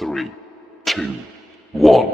three, two, one.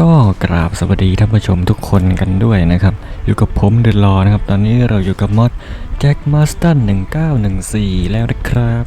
ก็กราบสวัสดีท่านผู้ชมทุกคนกันด้วยนะครับ อยู่กับผมเดลอนะครับ ตอนนี้เราอยู่กับมอดแจ็คมาสตัน1914 แล้วนะครับ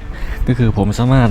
ก็คือผมสามารถ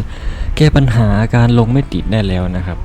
แก้ปัญหาการลงไม่ติดได้แล้วนะครับ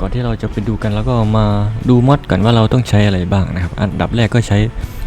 ก่อนที่เราจะไปดูกันแล้วก็มาดูมอดก่อนว่าเราต้องใช้อะไรบ้างนะครับ อันดับแรกก็ใช้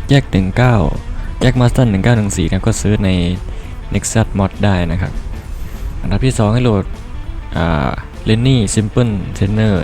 แยก19 แจ็คมาสตัน1914นะก็ซื้อใน Nexus Mod ได้นะครับ อันดับที่ 2 ให้โหลดอ่า Lenny Simple Trainer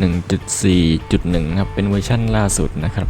1.4.1 ครับ เป็นเวอร์ชั่นล่าสุดนะครับ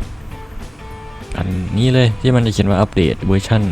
อันนี้เลยที่มันจะเขียนว่าอัปเดตเวอร์ชัน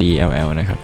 .dll นะครับ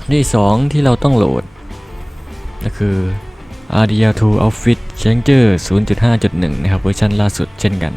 อันที่ 2 ที่เราต้องโหลด ก็คือ RDR2 Outfit Changer 0.5.1 นะครับ เวอร์ชันล่าสุดเช่นกัน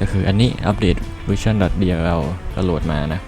ก็คืออันนี้อัปเดตเวอร์ชัน .dll ก็โหลดมานะ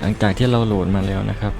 หลังจากที่เราโหลดมาแล้วนะครับ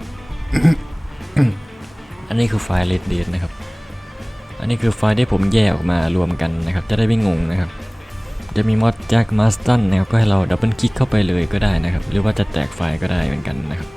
อันนี้คือไฟล์ Red Dead นะครับ อันนี้คือไฟล์ที่ผมแยกออกมารวมกันนะครับ จะได้ไม่งงนะครับ จะมีมอด Jack m a s t o n นะครับ ก็ให้เราดับเบิลคลิกเข้าไปเลยก็ได้นะครับ หรือว่าจะแตกไฟล์ก็ได้เหมือนกันนะครับ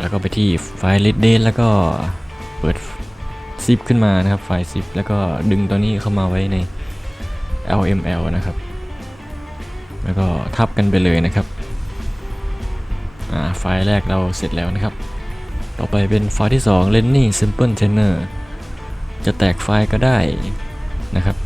แล้วก็ไปที่ไฟล์ Red Dead แล้วก็เปิดซิปขึ้นมานะครับ ไฟล์ zip แล้วก็ดึงตัวนี้เข้ามาไว้ใน LML นะครับ แล้วก็ทับกันไปเลยนะครับอ่าไฟล์แรกเราเสร็จแล้วนะครับ ต่อไปเป็นไฟล์ที่ 2 Lenny Simple Trainer จะแตกไฟล์ก็ได้นะครับ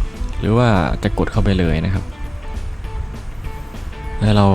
หรือว่าจะกดเข้าไปเลยนะครับ แล้วเรา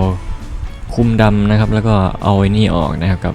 คุมดำนะครับ แล้วก็เอาไอ้นี่ออกนะครับกับ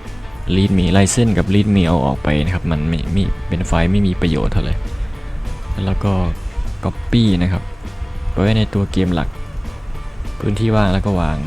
read me ลายเส้นกับ read me เอาออกไปนะครับ มันไม่มีเป็นไฟล์ไม่มีประโยชน์เท่าไหร่แล้วก็ copy นะครับ ไว้ในตัวเกมหลัก พื้นที่ว่างแล้วก็วาง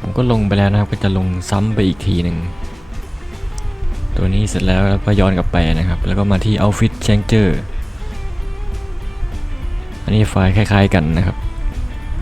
ผมก็ลงไปแล้วนะครับ ก็จะลงซ้ำไปอีกทีหนึ่ง ตัวนี้เสร็จแล้วแล้วก็ย้อนกลับไปนะครับ แล้วก็มาที่ Outfit Changer อันนี้ไฟล์คล้าย ๆ กันนะครับ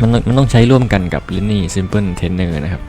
มันมันต้องใช้ร่วมกันกับ Lenny Simple Trainer นะครับ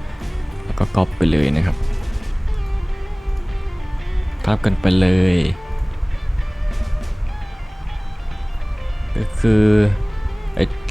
แล้วก็ก๊อปไปเลยนะครับทับกันไปเลย ก็คือ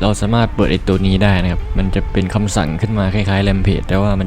เราสามารถเปิดไอตัวนี้ได้นะครับ มันจะเป็นคำสั่งขึ้นมาคล้ายๆ Rampage แต่ว่ามัน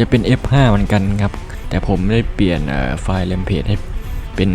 จะเป็น F5 เหมือนกันครับ แต่ผมได้เปลี่ยนไฟล์ Rampage ให้เป็น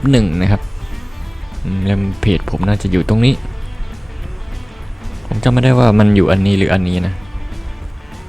F1 นะครับอืม Rampage ผมน่าจะอยู่ตรงนี้ ผมจำไม่ได้ว่ามันอยู่อันนี้หรืออันนี้นะ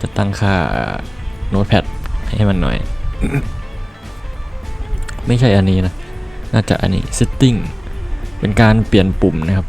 จะตั้งค่าโน้ตแพดให้มันหน่อย ไม่ใช่อันนี้นะ น่าจะอันนี้ setting เป็นการเปลี่ยนปุ่มนะครับ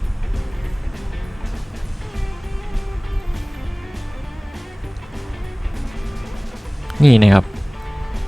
นี่นะครับ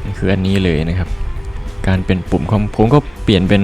นี่คืออันนี้เลยนะครับ การเปลี่ยนปุ่มของผมก็เปลี่ยนเป็น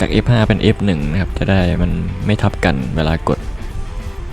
จาก F5 เป็น F1 นะครับ จะได้มันไม่ทับกันเวลากด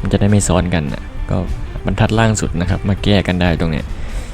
มันจะได้ไม่ซ้อนกันนะก็บรรทัดล่างสุดนะครับ มาแก้กันได้ตรงเนี้ย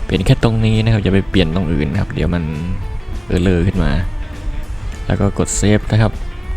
เปลี่ยนแค่ตรงนี้นะครับอย่าไปเปลี่ยนตรงอื่นนะครับ เดี๋ยวมันเออเลอขึ้นมา แล้วก็กดเซฟนะครับ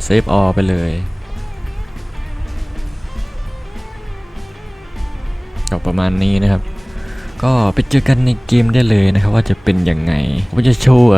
เซฟออไปเลยก็ประมาณนี้นะครับ ก็ไปเจอกันในเกมได้เลยนะครับว่าจะเป็นยังไงผมจะโชว์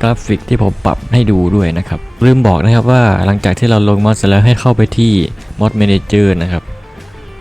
กราฟิกที่ผมปรับให้ดูด้วยนะครับ ลืมบอกนะครับว่าหลังจากที่เราลงมอดเสร็จแล้วให้เข้าไปที่ Mod Manager นะครับ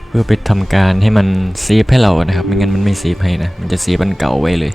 เพื่อไปทำการให้มันเซฟให้เรานะครับ ไม่งั้นมันไม่เซฟให้นะ มันจะเซฟอันเก่าไว้เลย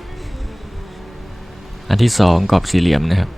อันที่ 2กรอบสี่เหลี่ยมนะครับ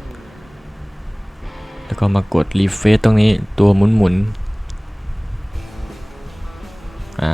แล้วก็มากดรีเฟซตรงนี้ตัวหมุนหมุนๆ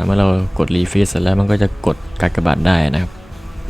เมื่อเรากดรีเฟซเสร็จแล้วมันก็จะกดกากบาทได้นะครับ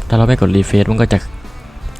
ถ้าเราไม่กดรีเฟซมันก็จะ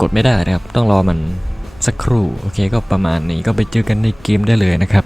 กดไม่ได้นะครับ ต้องรอมันสักครู่โอเคก็ประมาณนี้ก็ไปเจอกันในเกมได้เลยนะครับ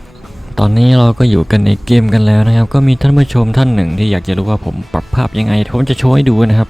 ตอนนี้เราก็อยู่กันในเกมกันแล้วนะครับ ก็มีท่านผู้ชมท่านหนึ่งที่อยากจะรู้ว่าผมปรับภาพยังไงผมจะโชว์ให้ดูนะครับ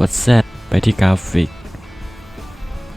กด Z ไปที่กราฟิก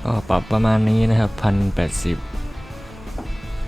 ก็ปรับประมาณนี้นะครับพันแปดสิบ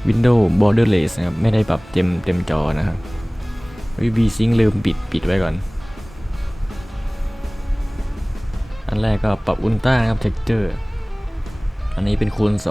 Windows Borderless นะครับ ไม่ได้ปรับเต็มเต็มจอนะครับ VB Sync ลืมปิดปิดไว้ก่อน อันแรกก็ปรับอุลตร้าครับ Texture อันนี้เป็นคูณ2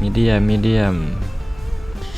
Medium Medium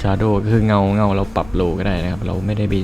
Shadow ก็คือเงาเงาเราปรับโลก็ได้นะครับ เราไม่ได้ไป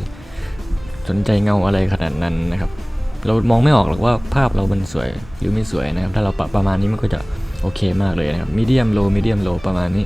สนใจเงาอะไรขนาดนั้นนะครับ เรามองไม่ออกหรอกว่าภาพเรามันสวยหรือไม่สวยนะครับ ถ้าเราปรับประมาณนี้มันก็จะโอเคมากเลยนะครับ Medium Low Medium Low ประมาณนี้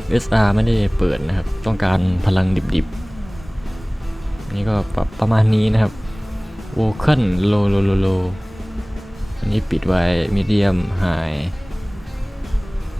FSR ไม่ได้เปิดนะครับ ต้องการพลังดิบๆ นี่ก็ปรประมาณนี้นะครับโวเคิลโลโลโลโลอันนี้ปิดไว้มีเดียมไฮ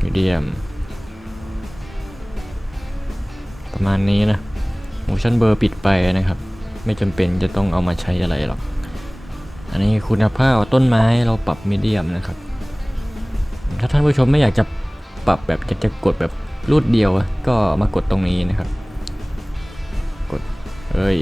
มีเดียมประมาณนี้นะ motion blur ปิดไปนะครับ ไม่จำเป็นจะต้องเอามาใช้อะไรหรอก อันนี้คุณภาพต้นไม้เราปรับมีเดียมนะครับ ถ้าท่านผู้ชมไม่อยากจะปรับแบบจะจะกดแบบ รูดเดียวก็มากดตรงนี้นะครับ กดเอ้ย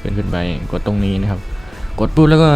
ขึ้นขึ้นไปกดตรงนี้นะครับ กดปุ๊บแล้วก็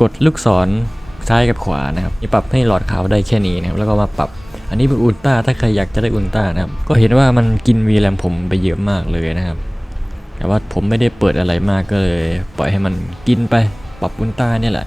กดลูกศรซ้ายกับขวานะครับนี่ปรับให้หลอดขาวได้แค่นี้นะครับแล้วก็มาปรับ อันนี้เป็นอุลตร้าถ้าใครอยากจะได้อุลตร้านะครับ ก็เห็นว่ามันกิน VRAM ผมไปเยอะมากเลยนะครับ แต่ว่าผมไม่ได้เปิดอะไรมากก็เลย ปล่อยให้มันกินไปปรับอุลตร้าเนี่ยแหละ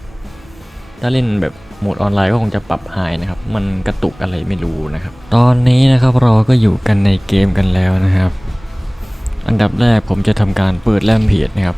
ถ้าเล่นแบบ โหมดออนไลน์ก็คงจะปรับไฮนะครับ มันกระตุกอะไรไม่รู้นะครับ ตอนนี้นะครับเราก็อยู่กันในเกมกันแล้วนะครับ อันดับแรกผมจะทำการเปิดแรมเพจนะครับ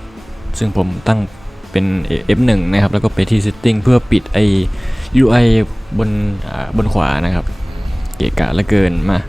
ซึ่งผมตั้งเป็น F1 นะครับ แล้วก็ไปที่ setting เพื่อปิดไอ UI บนอ่าบนขวานะครับ เกะกะลือเกินมา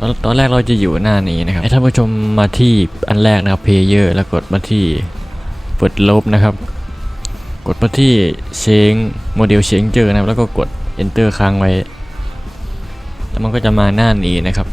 ตอนตอนแรกเราจะอยู่หน้านี้นะครับให้ท่านผู้ชมมาที่อันแรกนะครับ Player แล้วกดมาที่ First Love นะครับ กดมาที่เชงโมเดลเชงเจอนะครับ แล้วก็กด enter ค้างไว้ แล้วมันก็จะมาหน้านี้นะครับ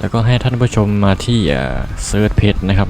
แล้วก็ให้ท่านผู้ชมมาที่เอ่อ search page นะครับ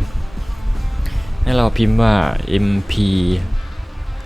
ให้เราพิมพ์ว่า mp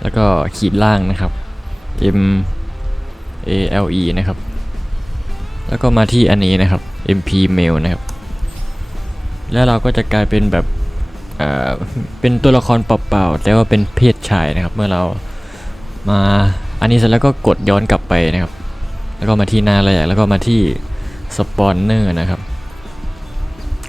แล้วก็ขีดล่างนะครับ m a l e นะครับ แล้วก็มาที่อันนี้นะครับ mp mail นะครับ แล้วเราก็จะกลายเป็นแบบ เเป็นตัวละครเปล่าๆแต่ว่าเป็นเพศชายนะครับ เมื่อเรามาอันนี้เสร็จแล้วก็กดย้อนกลับไปนะครับ แล้วก็มาที่หน้าแรกแล้วก็มาที่สปอนเนอร์นะครับ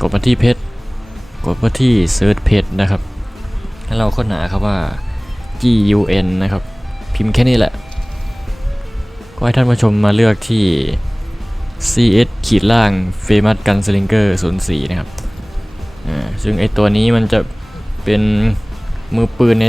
กดมาที่เพจกดมาที่ Search เพจนะครับให้เราค้นหาครับว่า GUN นะครับ พิมพ์แค่นี้แหละ ก็ให้ท่านผู้ชมมาเลือกที่ CS ขีดล่าง Famous Gunslinger 04 นะครับ ซึ่งไอตัวนี้มันจะเป็นมือปืนใน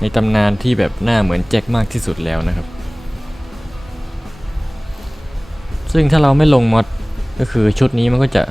ในตำนานที่แบบหน้าเหมือนแจ็คมากที่สุดแล้วนะครับ ซึ่งถ้าเราไม่ลงมอดก็คือชุดนี้มันก็จะ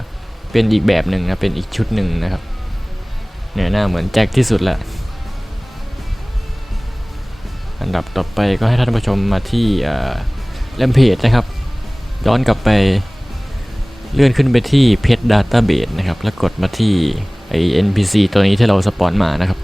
เป็นอีกแบบหนึ่งนะ เป็นอีกชุดหนึ่งนะครับ เนี่ยหน้าเหมือนแจ็คที่สุดแหละอันดับต่อไปก็ให้ท่านผู้ชมมาที่แลมเพจนะครับ ย้อนกลับไป เลื่อนขึ้นไปที่ Pet Database นะครับ แล้วกดมาที่ไอ NPC ตัวนี้ที่เราสปอนมานะครับ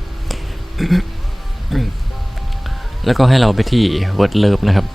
แล้วก็ให้เราไปที่ Word Love นะครับ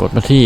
กดมาที่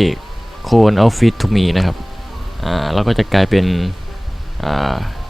Clone Outfit to Me นะครับอ่าแล้วก็จะกลายเป็น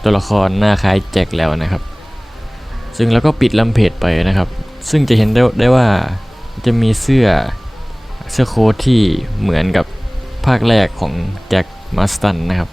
ตัวละครหน้าคล้ายแจ็คแล้วนะครับ ซึ่งแล้วก็ปิดลำเพจไปนะครับ ซึ่งจะเห็นได้ได้ว่าจะมีเสื้อเสื้อโค้ทที่เหมือนกับ ภาคแรกของแจ็คมาสตันนะครับ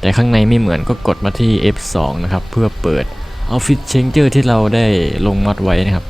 แต่ข้างในไม่เหมือนก็กดมาที่ F2 นะครับ เพื่อเปิด Outfit Changer ที่เราได้ลงมัดไว้นะครับ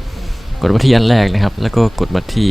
กดมาที่อันแรกนะครับ แล้วก็กดมาที่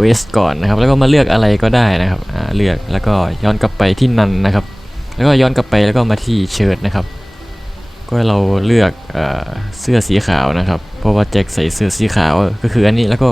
West ก่อนนะครับ แล้วก็มาเลือกอะไรก็ได้นะครับเลือกแล้วก็ย้อนกลับไปที่นันนะครับ แล้วก็ย้อนกลับไปแล้วก็มาที่เชิร์ตนะครับ ก็เราเลือกเอเสื้อสีขาวนะครับ เพราะว่าแจ็คใส่เสื้อสีขาวก็คืออันนี้แล้วก็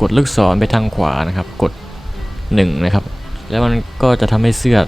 กดลูกศรไปทางขวานะครับ กด1นะครับ แล้วมันก็จะทำให้เสื้อ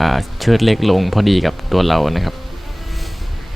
อเชิดเล็กลงพอดีกับตัวเรานะครับ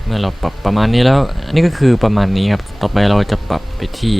เมื่อเราปรับประมาณนี้แล้วอันนี้ก็คือประมาณนี้ครับ ต่อไปเราจะปรับไปที่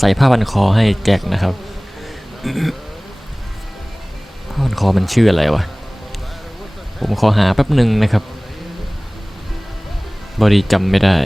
ใส่ผ้าพันคอให้แจ็คนะครับผ้าพันคอมันชื่ออะไรวะผมขอหาแป๊บหนึ่งนะครับ บอดีจำไม่ได้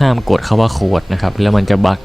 ห้ามกดคาว่าโคดนะครับ แล้วมันจะบัก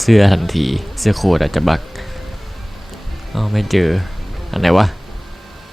เสื้อทันที เสื้อโคดอาจจะบักอ้าไม่เจอ อันไหนวะ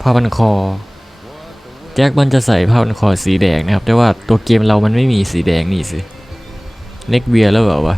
ผ้าพันคอ แจ็คมันจะใส่ผ้าพันคอสีแดงนะครับ แต่ว่าตัวเกมเรามันไม่มีสีแดงนี่สิ เน็กเบียแล้วเหรอวะ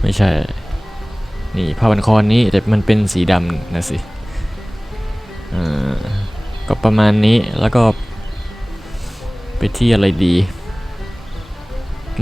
ไม่ใช่ นี่ผ้าพันคอนี้แต่มันเป็นสีดำนะสิอ่อก็ประมาณนี้แล้วก็ ไปที่อะไรดี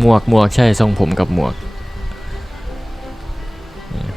หมวกหมวกใช่ทรงผมกับหมวก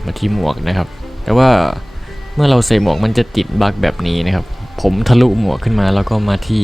มาที่หมวกนะครับ แต่ว่าเมื่อเราใส่หมวกมันจะติดบั๊กแบบนี้นะครับ ผมทะลุหมวกขึ้นมาแล้วก็มาที่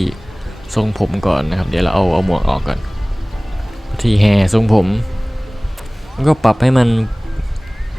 ทรงผมก่อนนะครับ เดี๋ยวเราเอาเอาหมวกออกก่อน ที่แฮทรงผมแล้วก็ปรับให้มัน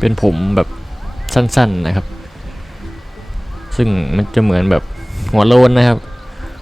เป็นผมแบบสั้นๆนะครับ ซึ่งมันจะเหมือนแบบหัวโลนนะครับ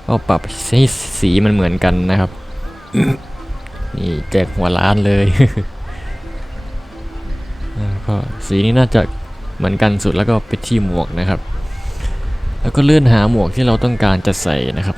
ก็ปรับให้สีมันเหมือนกันนะครับ นี่แจกหัวล้านเลย ก็สีนี้น่าจะเหมือนกันสุดแล้วก็ไปที่หมวกนะครับ แล้วก็เลื่อนหาหมวกที่เราต้องการจะใส่นะครับ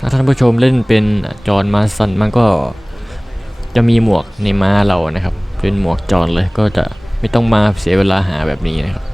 ถ้าท่านผู้ชมเล่นเป็นจอห์นมาสันมันก็จะมีหมวกในม้าเรานะครับ เป็นหมวกจอนเลยก็จะไม่ต้องมาเสียเวลาหาแบบนี้นะครับ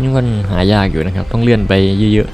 นี่มันหายากอยู่นะครับ ต้องเลื่อนไปเยอะ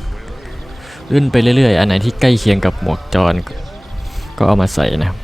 ๆเลื่อนไปเรื่อยๆ อันไหนที่ใกล้เคียงกับหมวกจอน ก็เอามาใส่นะครับ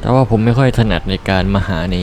แต่ว่าผมไม่ค่อยถนัดในการมาหาใน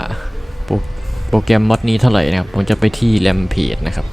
าโปรโปรแกรมมอดนี้เท่าไหร่นะครับ ผมจะไปที่แรมเพจนะครับ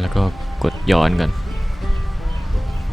แล้วก็กดย้อนกัน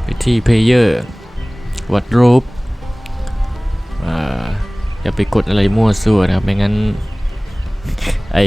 ไปที่ Player วัดรูปอย่าไปกดอะไรมั่วซั่วนะครับ ไม่งั้น ไอ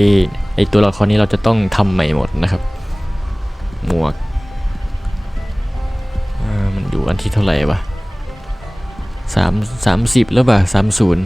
ไอตัวละครนี้เราจะต้องทำใหม่หมดนะครับ หมวกอ่มันอยู่อันที่เท่าไหร่วะสามสามสิบแล้วป่ะสามศูนย์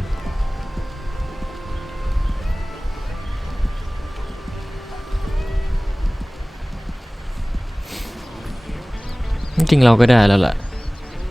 จริงๆเราก็ได้แล้วล่ะ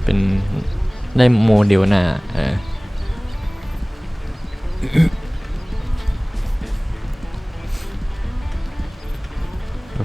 เป็นได้โมเดลหน้าเออ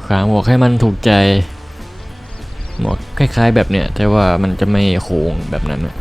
ขาหมวกให้มันถูกใจ หมวกคล้ายๆแบบเนี้ยแต่ว่ามันจะไม่โค้งแบบนั้นอะ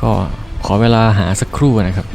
ก็ขอเวลาหาสักครู่นะครับ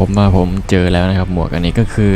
ผมว่าผมเจอแล้วนะครับหมวกอันนี้ก็คือ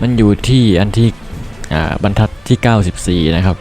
มันอยู่ที่อันที่บรรทัดที่ 94 นะครับ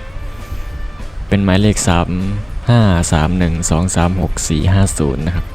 เป็นหมายเลข 3 5 3 1 2 3 6 4 5 0 นะครับ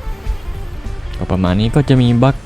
ก็ประมาณนี้ก็จะมีบั๊ก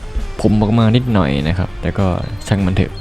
ผมออกมานิดหน่อยนะครับ แต่ก็ช่างมันเถอะ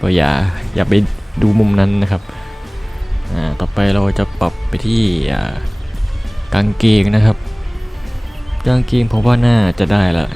ก็อย่าอย่าไปดูมุมนั้นนะครับต่อไปเราจะปรับไปที่กางเกงนะครับกางเกงผมว่าน่าจะได้ละ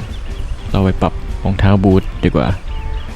เราไปปรับ รองเท้าบูทดีกว่า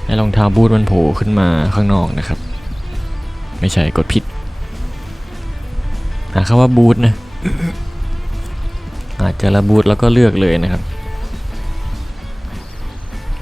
ให้รองเท้าบูทมันโผล่ขึ้นมาข้างนอกนะครับ ไม่ใช่กดผิดหาคำว่าบูทนะอาจจะระบูทแล้วก็เลือกเลยนะครับ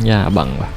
หญ้าบังวะ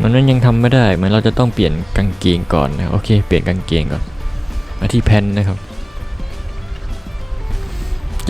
มันนั้นยังทำไม่ได้เหมือนเราจะต้องเปลี่ยนกางเกงก่อนนะโอเค เปลี่ยนกางเกงก่อนมาที่แผ่นนะครับ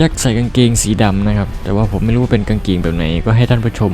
แจ็คใส่กางเกงสีดำนะครับ แต่ว่าผมไม่รู้ว่าเป็นกางเกงแบบไหน ก็ให้ท่านผู้ชม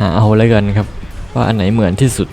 หาเอาแล้วกันครับ ว่าอันไหนเหมือนที่สุด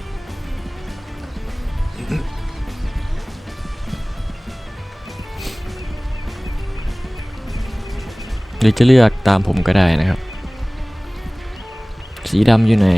หรือจะเลือกตามผมก็ได้นะครับ สีดำอยู่ไหน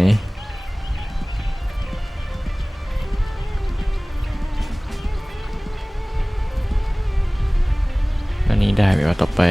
ต่อไป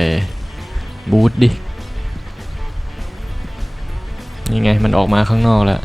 บูทดินี่ไงมันออกมาข้างนอกแล้ว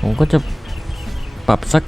ผมก็จะปรับสัก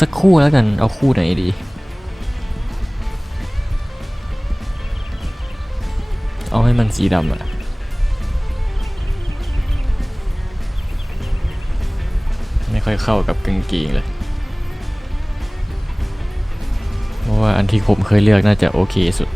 สักคู่แล้วกัน เอาคู่ไหนดี เอาให้มันสีดำอะไม่ค่อยเข้ากับกางเกงเลย ว่าอันที่ผมเคยเลือกน่าจะโอเคสุด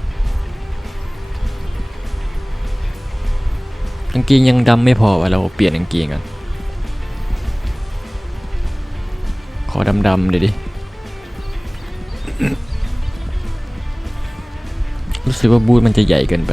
กางเกงยังดำไม่พอวะเราเปลี่ยนกางเกงกันขอดำๆเลยดิ รู้สึกว่าบูทมันจะใหญ่เกินไป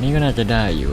นี่ก็น่าจะได้อยู่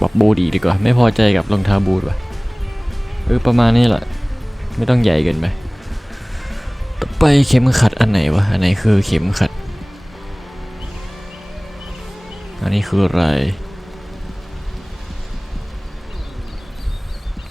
ปรับบูทอีดีกว่า ไม่พอใจกับรองเท้าบูทว่ะเออประมาณนี้แหละ ไม่ต้องใหญ่เกินไปต่อไปเข็มขัดอันไหนวะ อันไหนคือเข็มขัด อันนี้คืออะไร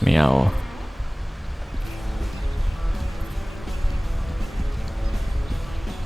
ไม่เอา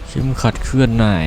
เข็มขัดเคลื่อนหนาย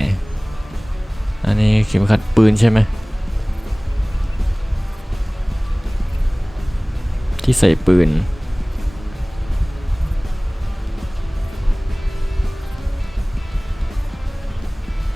อันนี้เข็มขัดปืนใช่ไหม ที่ใส่ปืน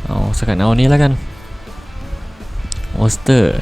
เอาสกัดเอาอันนี้แล้วกันโอสเตอร์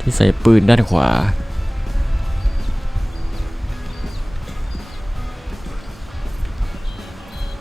ที่ใส่ปืนด้านขวา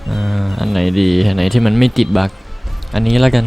อ่าอันไหนดี อันไหนที่มันไม่ติดบั๊กอันนี้แล้วกัน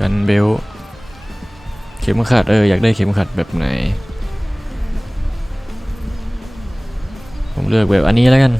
กันเบล ข็มขัดเอออยากได้เข็มขัดแบบไหน ผมเลือกแบบอันนี้แล้วกัน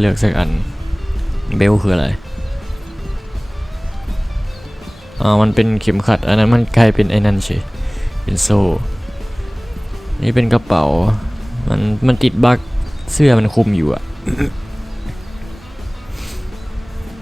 เลือกสักอันเบลคืออะไรอ่ามันเป็นเข็มขัด อันนั้นมันกลายเป็นไอ้นั่นเฉยเป็นโซ่ นี่เป็นกระเป๋า มันมันติดบั๊กเสื้อมันคุมอยู่อะ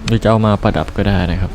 หรือจะเอามาประดับก็ได้นะครับ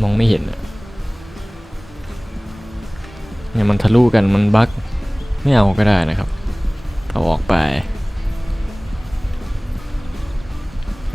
มองไม่เห็นเนี่ยมันทะลุกันมันบั๊กไม่เอาก็ได้นะครับ เอาออกไป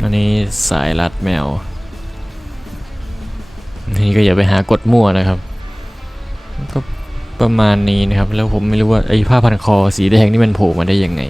อันนี้สายรัดแมว นี่ก็อย่าไปหากดมั่วนะครับ ก็ประมาณนี้นะครับ แล้วผมไม่รู้ว่าไอ้ผ้าพันคอสีแดงนี่มันโผล่มาได้ยังไง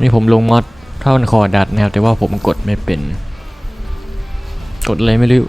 นี่ผมลงมอดผ้าพันคอดัดนะครับ แต่ว่าผมกดไม่เป็น กดอะไรไม่รู้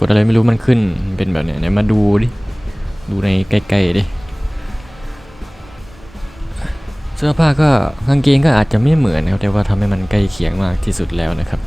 กดอะไรไม่รู้มันขึ้นเป็นแบบเนี้ยไหนมาดูดิ ดูในใกล้ๆดิ เสื้อผ้าก็กางเกงก็อาจจะไม่เหมือนนะครับ แต่ว่าทำให้มันใกล้เคียงมากที่สุดแล้วนะครับ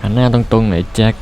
หันหน้าตรงๆหน่อยแจ็ค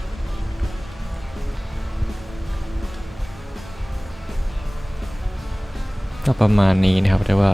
ก็ประมาณนี้นะครับแต่ว่า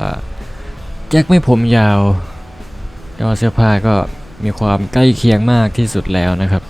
แจ็คไม่ผมยาวแต่ว่าเสื้อผ้าก็มีความใกล้เคียงมากที่สุดแล้วนะครับ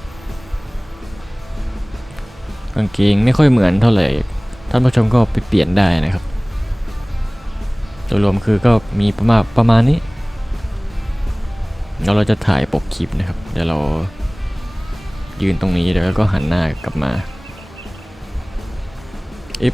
กางเกงไม่ค่อยเหมือนเท่าไหร่ท่านผู้ชมก็ไปเปลี่ยนได้นะครับโดยรวมคือก็มีประมาณประมาณนี้แล้วเราจะถ่ายปกคลิปนะครับ เดี๋ยวเรายืนตรงนี้แล้วก็หันหน้ากลับมา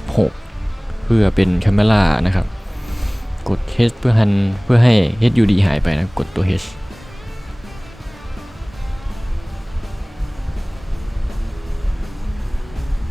F6 เพื่อเป็นแคมเมรานะครับ กด H เพื่อหันเพื่อให้ HUD หายไปนะ กดตัว H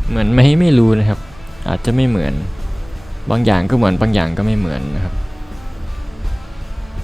เหมือนไม่ไม่รู้นะครับ อาจจะไม่เหมือน บางอย่างก็เหมือนบางอย่างก็ไม่เหมือนนะครับ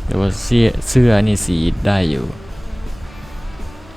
แต่ว่าเสื้อเสื้อนี่สีได้อยู่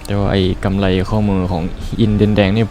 แต่ว่าไอ้กำไรข้อมือของอินเดนแดงนี่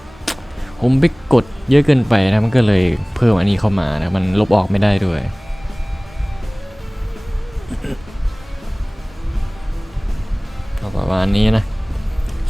ผมไปกดเยอะเกินไปนะมันก็เลยเพิ่มอันนี้เข้ามานะมันลบออกไม่ได้ด้วย ก็ประมาณนี้นะ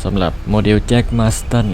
สำหรับโมเดลแจ็คมาสตัน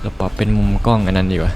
เราปรับเป็นมุมกล้องอันนั้นดีกว่า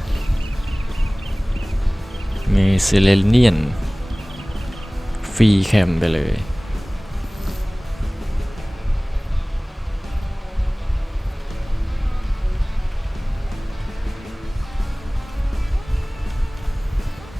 มีเซเลเนียนฟรีแคมไปเลย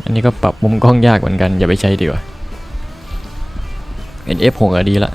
อันนี้ก็ปรับมุมกล้องยากเหมือนกัน อย่าไปใช้ดีกว่า NF6 อะดีละ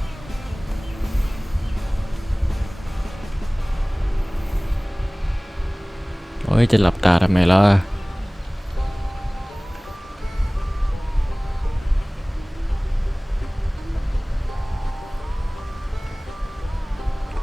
โอ้ยจะหลับตาทำไมล่ะ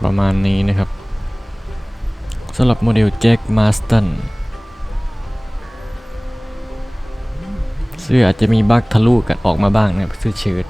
ประมาณนี้นะครับสำหรับโมเดลแจ็คมาสตันเสื้ออาจจะมีบั๊กทะลุกันออกมาบ้างนะครับเสื้อเชิ้ต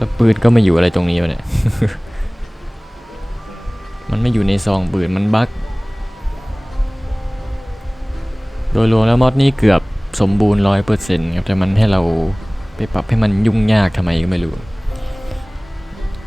แล้วปืนก็ไม่อยู่อะไรตรงนี้วะเนี่ย มันไม่อยู่ในซองปืนมันบั๊กโดยรวมแล้วมอดนี้เกือบสมบูรณ์ร้อยเปอร์เซ็นต์ครับ แต่มันให้เราไปปรับให้มันยุ่งยากทำไมก็ไม่รู้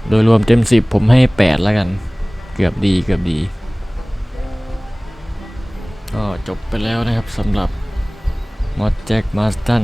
โดยรวมเต็มสิบผมให้แปดแล้วกัน เกือบดีเกือบดี ก็จบไปแล้วนะครับสำหรับมอดแจ็คมาสตัน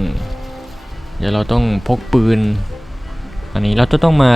เดี๋ยวเราต้องพกปืน อันนี้เราจะต้องมา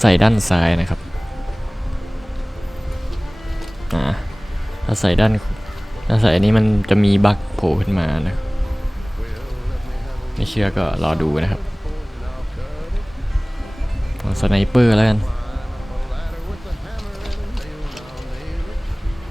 ใส่ด้านซ้ายนะครับอ่าถ้าใส่ด้านถ้าใส่อันนี้มันจะมีบั๊กโผล่ขึ้นมานะไม่เชื่อก็รอดูนะครับเอาสไนเปอร์แล้วกัน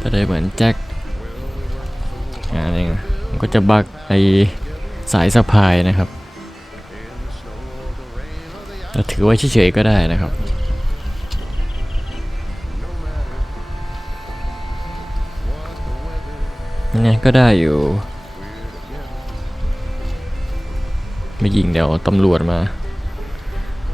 จะได้เหมือนแจ็คอ่านี่มันก็จะบักไอสายสะพายนะครับ ถือไว้เฉยๆก็ได้นะครับยังไงก็ได้อยู่ ไม่ยิงเดี๋ยวตำรวจมา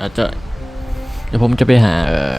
อาจจะ เดี๋ยวผมจะไปหา เอ่อ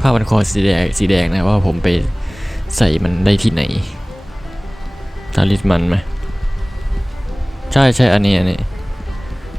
ผ้าพันคอสีแดงสีแดงนะว่าผมไปใส่มันได้ที่ไหน ทาริสมันไหม ใช่ใช่อันนี้อันนี้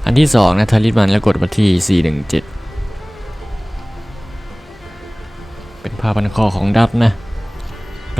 อันที่สองนะทาริสมันแล้วกดมาที่ 417 เป็นผ้าพันคอของดับนะ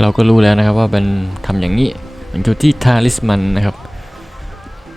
เราก็รู้แล้วนะครับว่าเป็นทำอย่างนี้มันอยู่ที่ทาริสมันนะครับ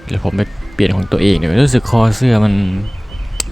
เดี๋ยวผมไปเปลี่ยนของตัวเองเดี๋ยวรู้สึกคอเสื้อมัน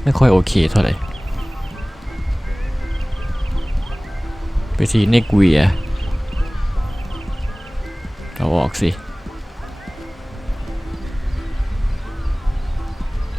ไม่ค่อยโอเคเท่าไหร่ไปทีเนกเวียเอาออกสิ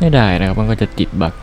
ไม่ได้นะครับมันก็จะติดบัก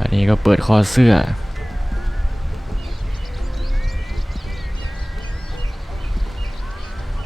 อันนี้ก็เปิดคอเสื้อ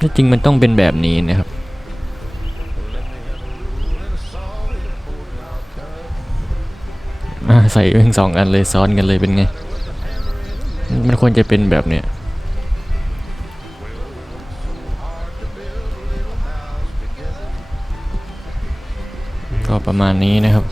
ที่จริงมันต้องเป็นแบบนี้นะครับใส่เองสองอันเลยซ้อนกันเลยเป็นไง มันควรจะเป็นแบบเนี้ย ประมาณนี้นะครับ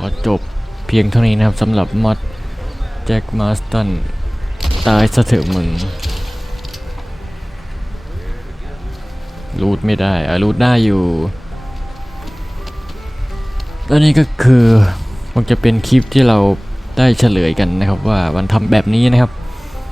ก็จบเพียงเท่านี้นะครับสำหรับมอดแจ็คมาสตันตายซะเถอะมึงรูดไม่ได้อะรูดได้อยู่แล้วนี่ก็คือคงจะเป็นคลิปที่เราได้เฉลยกันนะครับว่ามันทำแบบนี้นะครับ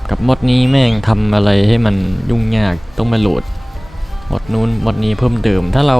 กับมอดนี้แม่งทำอะไรให้มันยุ่งยากต้องมาโหลด มดนู้นมดนี้เพิ่มเติม ถ้าเรา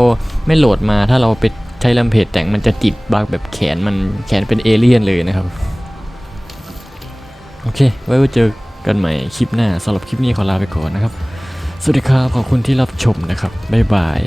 ไม่โหลดมาถ้าเราไปใช้ลำเพจแต่งมันจะติดบั๊กแบบแขนมันแขนเป็นเอเลี่ยนเลยนะครับ โอเค ไว้เจอกันใหม่คลิปหน้าสำหรับคลิปนี้ขอลาไปก่อนนะครับ สวัสดีครับ ขอบคุณที่รับชมนะครับ บ๊ายบาย